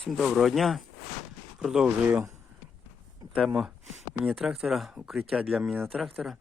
Всім доброго дня. Продовжую тему міні-трактора, укриття для міні-трактора.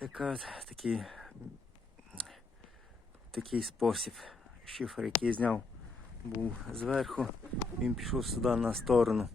Яка такий, такий спосіб. Шифер, який зняв, був зверху, він пішов сюди на сторону.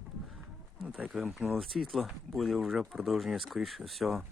Ну, так вимкнуло світло, буде вже продовження, скоріше всього,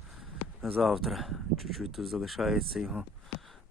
завтра. Чуть-чуть тут залишається його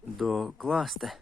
докласти.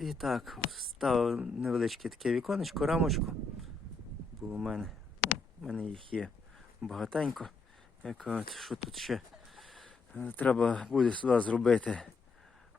І так, ставив невеличке таке віконечко, рамочку. Було у мене. Ну, у мене їх є багатенько. Яка що тут ще? Е, Треба буде сюди зробити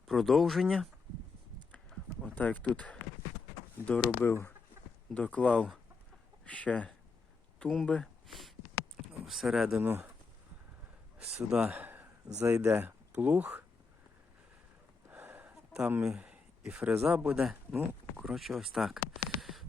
продовження. Отак тут доробив, доклав ще тумби. Всередину сюди зайде плуг. Там і фреза буде. Ну, коротше, ось так.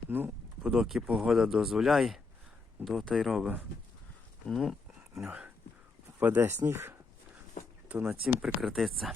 Ну, подоки погода дозволяє, до та й робимо. Ну, впаде сніг, то над цим прикрититься.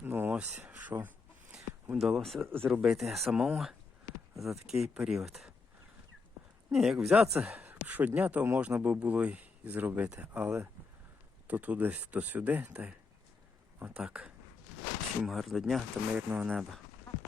Ну ось що вдалося зробити самому за такий період. Ні, як взятися щодня, то можна би було і зробити, але то туди, то сюди, та й отак. Всім гарного дня та мирного неба.